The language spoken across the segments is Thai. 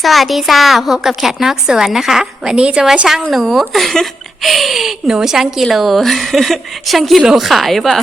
สวัสดีจ้าพบกับแคทนอกสวนนะคะ วันนี้จะมาช่างหนู หนูช่างกิโล ช่างกิโลขายเปล่า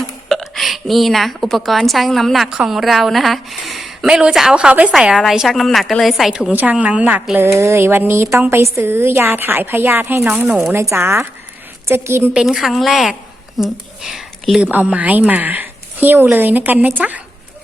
นี่นะ อุปกรณ์ช่างน้ำหนักของเรานะคะ ไม่รู้จะเอาเขาไปใส่อะไรช่างน้ำหนักก็เลยใส่ถุงช่างน้ำหนักเลย วันนี้ต้องไปซื้อยาถ่ายพยาธิให้น้องหนูนะจ๊ะจะกินเป็นครั้งแรก ลืมเอาไม้มา หิ้วเลยนะกันนะจ๊ะ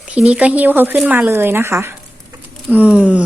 ทีนี้ก็หิ้วเขาขึ้นมาเลยนะคะ อืม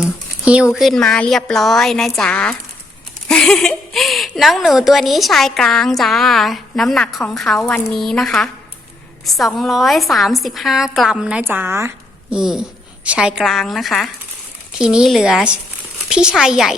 หิ้วขึ้นมาเรียบร้อยนะจ๊ะ น้องหนูตัวนี้ชายกลางจ้า น้ำหนักของเขาวันนี้นะคะ235 กรัมนะจ๊ะ นี่ชายกลางนะคะ ทีนี้เหลือพี่ชายใหญ่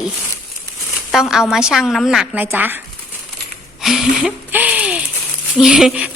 ต้องเอามาชั่งน้ำหนักนะจ๊ะ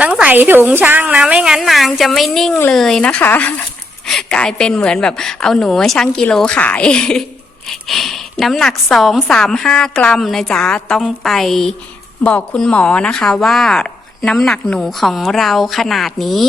ต้องใส่ถุงชั่งนะ ไม่งั้นนางจะไม่นิ่งเลยนะคะ กลายเป็นเหมือนแบบเอาหนูมาชั่งกิโลขาย น้ำหนักสองสามห้ากรัมนะจ๊ะ ต้องไปบอกคุณหมอนะคะว่าน้ำหนักหนูของเราขนาดนี้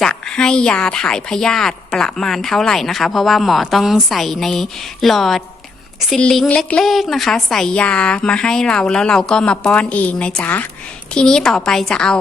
จะให้ยาถ่ายพยาธิประมาณเท่าไหร่นะคะ เพราะว่าหมอต้องใส่ในหลอดซิลิงเล็กๆนะคะ ใส่ยามาให้เราแล้วเราก็มาป้อนเองนะจ๊ะ ทีนี้ต่อไปจะเอา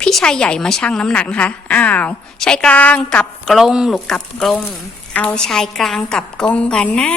พี่ชายใหญ่มาชั่งน้ำหนักนะคะ อ้าวชายกลางกับกลงหรือกับกลง เอาชายกลางกับกลงกันนะ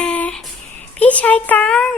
พี่ชายกลาง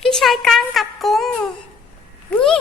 พี่ชายกลางกับกงนี่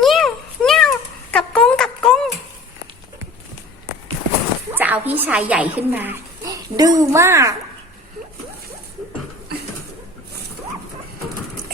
เงี้ยวเงี้ยวกับกงกับกงจะเอาพี่ชายใหญ่ขึ้นมา ดื้อมาก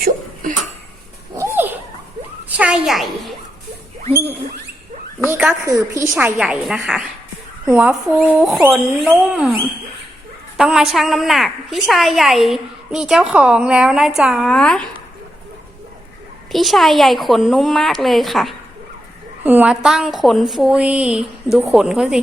ชุบนี่ชายใหญ่ นี่ก็คือพี่ชายใหญ่นะคะ หัวฟูขนนุ่ม ต้องมาชั่งน้ำหนัก พี่ชายใหญ่มีเจ้าของแล้วนะจ๊ะ พี่ชายใหญ่ขนนุ่มมากเลยค่ะ หัวตั้งขนฟุย ดูขนเขาสิ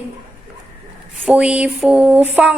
ฟุยฟูฟ่อง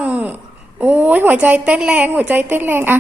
โอ้ยหัวใจเต้นแรง หัวใจเต้นแรงอะ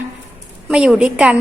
มาอยู่ด้วยกัน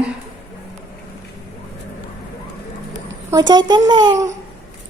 หัวใจเต้นแรง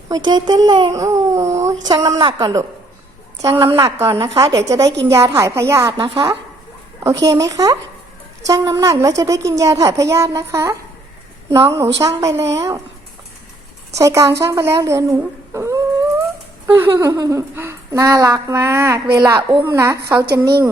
หัวใจเต้นแรง โอ้ยชั่งน้ำหนักก่อนลูก ชั่งน้ำหนักก่อนนะคะ เดี๋ยวจะได้กินยาถ่ายพยาธินะคะ โอเคไหมคะชั่งน้ำหนักแล้วจะได้กินยาถ่ายพยาธินะคะ น้องหนูชั่งไปแล้วชายกลางช่างไปแล้วเหลือหนู น่ารักมาก เวลาอุ้มนะเขาจะนิ่ง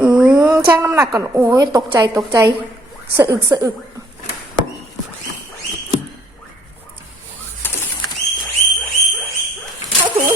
อืชั่งน้ำหนักก่อนโอ้ยตกใจตกใจ สะอึกสะอึก เข้าถึง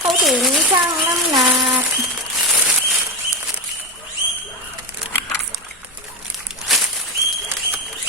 เข้าถึงช่างน้ำหนัก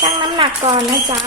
ชั่งน้ำหนักก่อนนะจ๊ะ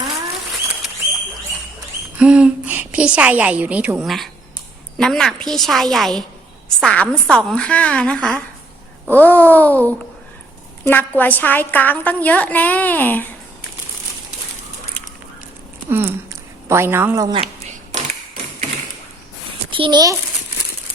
อืมพี่ ชายใหญ่อยู่ในถุงนะ น้ำหนักพี่ชายใหญ่สามสองห้านะคะ โอ้ หนักกว่าชายกลางตั้งเยอะแน่ อืม ปล่อยน้องลงอะ่ะ ทีนี้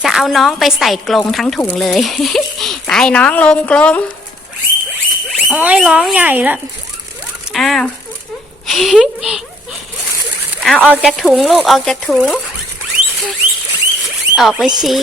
จะเอาน้องไปใส่กรงทั้งถุงเลยไปน้องลงกรงโอ้ยร้องใหญ่แล้ว อ้าว เอาออกจากถุงลูกออกจากถุง ออกไปสิ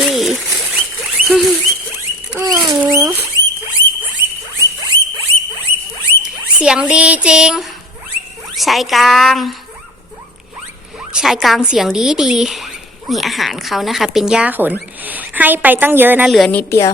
เสียงดีจริง ชายกลาง ชายกลางเสียงดีดีนี่อาหารเขานะคะ เป็นหญ้าขน ให้ไปตั้งเยอะนะ เหลือนิดเดียว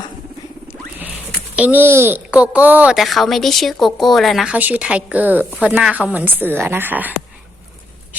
ไอ้นี่โกโก้ แต่เขาไม่ได้ชื่อโกโก้แล้วนะ เขาชื่อไทเกอร์เพราะหน้าเขาเหมือนเสือนะคะ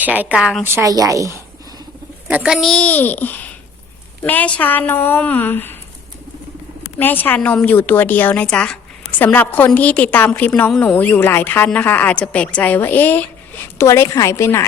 ชายกลางชายใหญ่ แล้วก็นี่ แม่ชานม แม่ชานมอยู่ตัวเดียวนะจ๊ะสำหรับคนที่ติดตามคลิปน้องหนูอยู่หลายท่านนะคะ อาจจะแปลกใจว่า เอ๊ะตัวเล็กหายไปไหน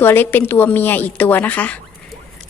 ตัวเล็กเป็นตัวเมียอีกตัวนะคะ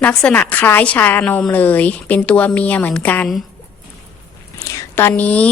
ลักษณะคล้ายชานมเลย เป็นตัวเมียเหมือนกัน ตอนนี้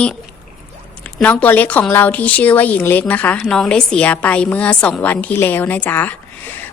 น้องตัวเล็กของเราที่ชื่อว่าหญิงเล็กนะคะ น้องได้เสียไปเมื่อสองวันที่แล้วนะจ๊ะ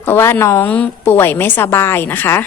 ราะว่าน้องป่วยไม่สบายนะคะ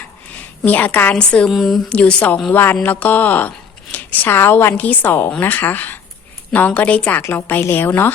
มีอาการซึมอยู่สองวันแล้วก็เช้าวันที่สองนะคะ น้องก็ได้จากเราไปแล้วเนาะ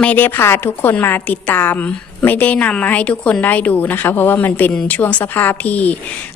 ไม่ได้พาทุกคนมาติดตาม ไม่ได้นำมาให้ทุกคนได้ดูนะคะ เพราะว่ามันเป็นช่วงสภาพที่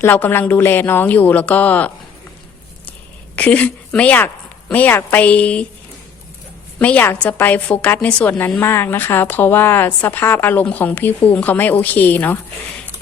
เรากำลังดูแลน้องอยู่แล้วก็ คือไม่อยากไม่อยากไป ไม่อยากจะไปโฟกัสในส่วนนั้นมากนะคะ เพราะว่าสภาพอารมณ์ของพี่ภูมิเขาไม่โอเคเนาะ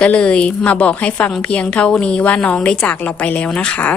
ก็เลยมาบอกให้ฟังเพียงเท่านี้ว่าน้องได้จากเราไปแล้วนะคะ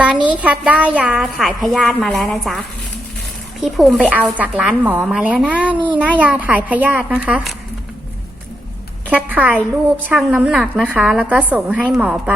ตอนนี้แคทได้ยาถ่ายพยาธิมาแล้วนะจ๊ะ พี่ภูมิไปเอาจากร้านหมอมาแล้วนะนี่นะยาถ่ายพยาธินะคะ แคทถ่ายรูปชั่งน้ำหนักนะคะ แล้วก็ส่งให้หมอไป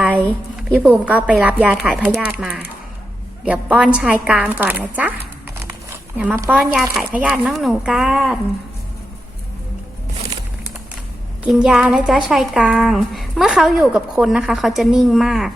พี่ภูมิก็ไปรับยาถ่ายพยาธิมา เดี๋ยวป้อนชายกลางก่อนนะจ๊ะเดี๋ยวมาป้อนยาถ่ายพยาธิน้องหนูกันกินยานะจ๊ะชายกลาง เมื่อเขาอยู่กับคนนะคะ เขาจะนิ่งมาก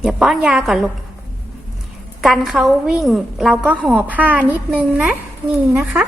เดี๋ยวป้อนยาก่อนลูก กันเขาวิ่ง เราก็ห่อผ้านิดนึงนะ นี่นะคะ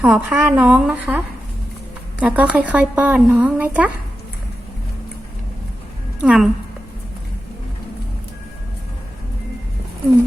ห่อผ้าน้องนะคะ แล้วก็ค่อยๆป้อนน้องนะจ๊ะงำอืม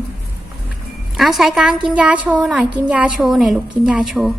อาชายกลางกินยาโชว์หน่อยกินยาโชว์หน่อยลูกกินยาโชว์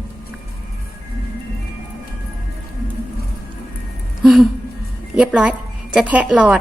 เรียบร้อย จะแทะหลอด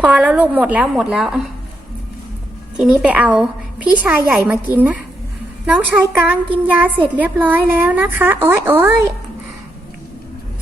พอแล้วลูกหมดแล้วหมดแล้ว ทีนี้ไปเอาพี่ชายใหญ่มากินนะ น้องชายกลางกินยาเสร็จเรียบร้อยแล้วนะคะ โอ้ยโอ้ย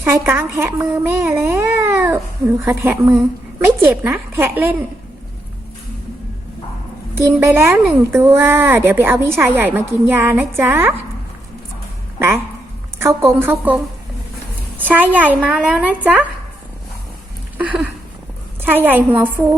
ชายกลางแทะมือแม่แล้วดูเขาแทะมือ ไม่เจ็บนะ แทะเล่น กินไปแล้วหนึ่งตัว เดี๋ยวไปเอาพี่ชายใหญ่มากินยานะจ๊ะ ไป เข้ากงเข้ากง ชายใหญ่มาแล้วนะจ๊ะ ชายใหญ่หัวฟู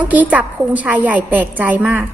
มื่อกี้จับพุงชายใหญ่แปลกใจมาก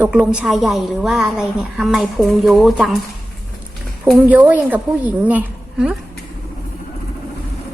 ตกลงชายใหญ่หรือว่าอะไรเนี่ยทำไมพุงโยจัง พุงโยยังกับผู้หญิงเนี่ย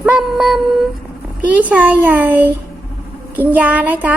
มัมมัมพี่ชายใหญ่ กินยานะจ๊ะ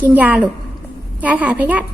กินยาลูกยาถ่ายพยาธิ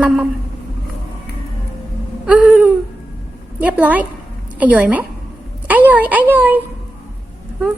มัมมัมอืมเรียบร้อย อร่อยไหมอ่อยอร่อยอืม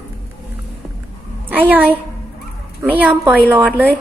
อร่อย ไม่ยอมปล่อยหลอดเลย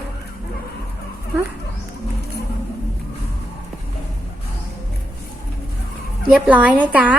เรียบร้อยนะจ๊ะ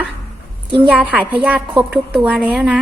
กินยาถ่ายพยาธิครบทุกตัวแล้วนะ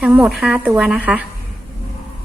ทั้งหมดห้าตัวนะคะ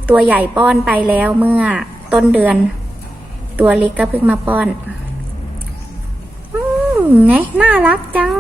ตัวใหญ่ป้อนไปแล้วเมื่อต้นเดือน ตัวเล็กก็เพิ่งมาป้อน อืมไงน่ารักจัง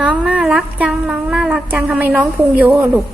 น้องน่ารักจัง น้องน่ารักจังทำไมน้องพุงโยลูก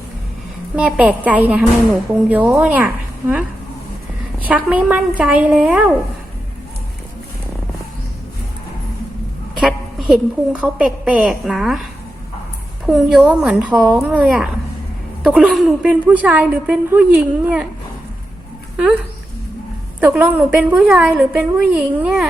แม่แปลกใจเนี่ยทำไมหนูพุงโยเนี่ยฮะชักไม่มั่นใจแล้ว แคทเห็นพุงเขาแปลกๆนะ พุงโยเหมือนท้องเลยอะตกลงหนูเป็นผู้ชายหรือเป็นผู้หญิงเนี่ยฮะตกลงหนูเป็นผู้ชายหรือเป็นผู้หญิงเนี่ย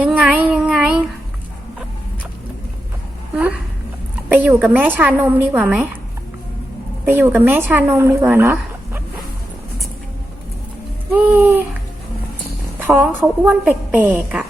ยังไงยังไง ไปอยู่กับแม่ชานมดีกว่าไหม ไปอยู่กับแม่ชานมดีกว่าเนาะนี่ท้องเขาอ้วนแปลกๆอะ่ะ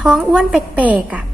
ท้องอ้วนแปลกๆอะ่ะ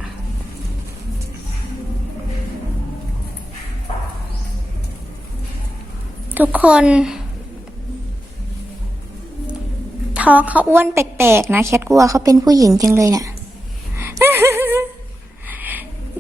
ทุกคน ท้องเขาอ้วนแปลกๆนะแคทกลัวเขาเป็นผู้หญิงจังเลยเนะ่ะ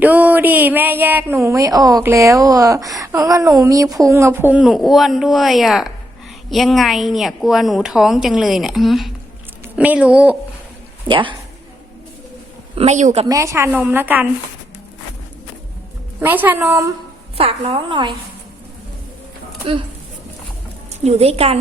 ดูดิแม่แยกหนูไม่ออกแล้วอะแล้วก็หนูมีพุงอะพุงหนูอ้วนด้วยอะ ยังไงเนี่ยกลัวหนูท้องจังเลยเนี่ยไม่รู้ เดี๋ยวมาอยู่กับแม่ชานมแล้วกัน แม่ชานม ฝากน้องหน่อยออยู่ด้วยกัน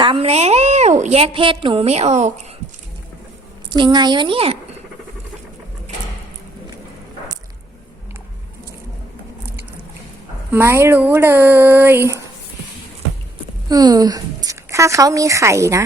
กำแล้ว แยกเพศหนูไม่ออก ยังไงวะเนี่ย ไม่รู้เลย อืม ถ้าเขามีไข่นะ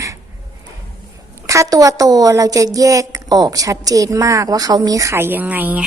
ถ้าตัวโตเราจะแยกออกชัดเจนมากว่าเขามีไข่ยังไงไง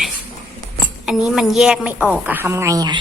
อันนี้มันแยกไม่ออกอะทำไงอะ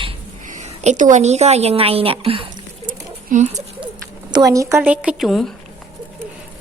ไอตัวนี้ก็ยังไงเนี่ยหืมตัวนี้ก็เล็กกระจุง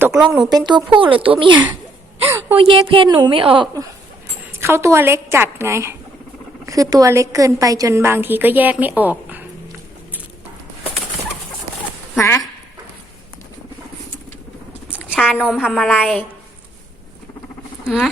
ตกลงหนูเป็นตัวผู้หรือตัวเมีย อ้ยแยกเพศหนูไม่ออก เขาตัวเล็กจัดไง คือตัวเล็กเกินไปจนบางทีก็แยกไม่ออก มา ชานมทำอะไรฮะ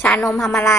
ชานมทำอะไร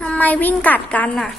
ทำไมวิ่งกัดกันน่ะ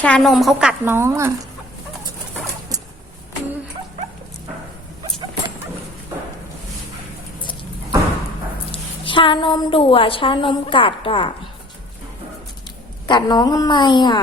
ชานมเขากัดน้องอะอืมชานมดุอะ ชานมกัดอะ กัดน้องทำไมอะ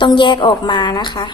ต้องแยกออกมานะคะ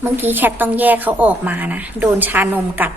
เมื่อกี้แคทต้องแยกเขาออกมานะ โดนชานมกัด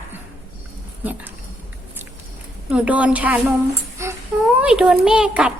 เนี่ย หนูโดนชานม โอ้ยโดนแม่กัด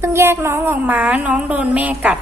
ต้องแยกน้องออกมา น้องโดนแม่กัด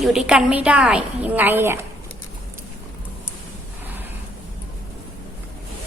อยู่ด้วยกันไม่ได้ ยังไงเนี่ยอืม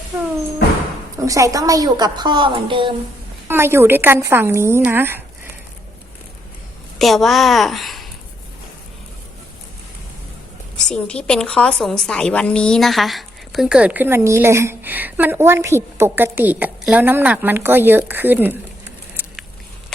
สงสัยต้องมาอยู่กับพ่อเหมือนเดิม มาอยู่ด้วยกันฝั่งนี้นะ แต่ว่า สิ่งที่เป็นข้อสงสัยวันนี้นะคะ เพิ่งเกิดขึ้นวันนี้เลย มันอ้วนผิดปกติ แล้วน้ำหนักมันก็เยอะขึ้น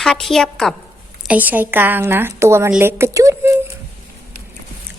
ถ้าเทียบกับไอ้ชายกลางนะ ตัวมันเล็กกระจุน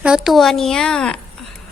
แล้วตัวเนี้ย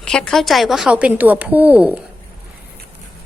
แค่เข้าใจว่าเขาเป็นตัวผู้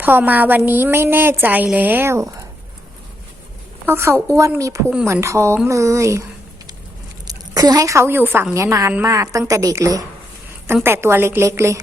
พอมาวันนี้ไม่แน่ใจแล้วเพราะเขาอ้วนมีพุงเหมือนท้องเลย คือให้เขาอยู่ฝั่งเนี้ยนานมากตั้งแต่เด็กเลย ตั้งแต่ตัวเล็กๆเลย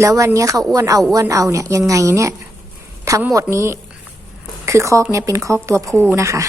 แล้ววันนี้เขาอ้วนเอาอ้วนเอาเนี่ยยังไงเนี่ย ทั้งหมดนี้ คือคอกเนี้ยเป็นคอกตัวผู้นะคะ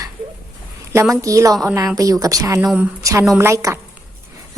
แล้วเมื่อกี้ลองเอานางไปอยู่กับชานม ชานมไล่กัด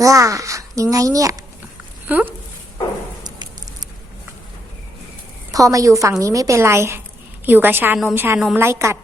ล่ายังไงเนี่ยหึ พอมาอยู่ฝั่งนี้ไม่เป็นไร อยู่กับชานมชานมไล่กัด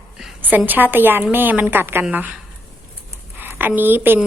สัญชาตญาณแม่มันกัดกันเนาะ อันนี้เป็น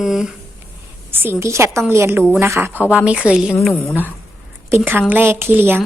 สิ่งที่แคทต้องเรียนรู้นะคะ เพราะว่าไม่เคยเลี้ยงหนูเนาะ เป็นครั้งแรกที่เลี้ยง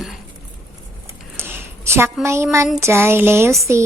ชักไม่มั่นใจแล้วสิ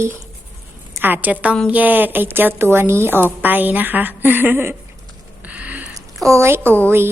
อาจจะต้องแยกไอ้เจ้าตัวนี้ออกไปนะคะ โอ้ยโอ้ย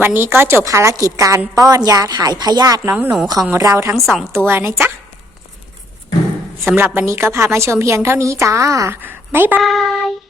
วันนี้ก็จบภารกิจการป้อนยาถ่ายพยาธิน้องหนูของเราทั้งสองตัวนะจ๊ะสำหรับวันนี้ก็พามาชมเพียงเท่านี้จ้า บ๊ายบาย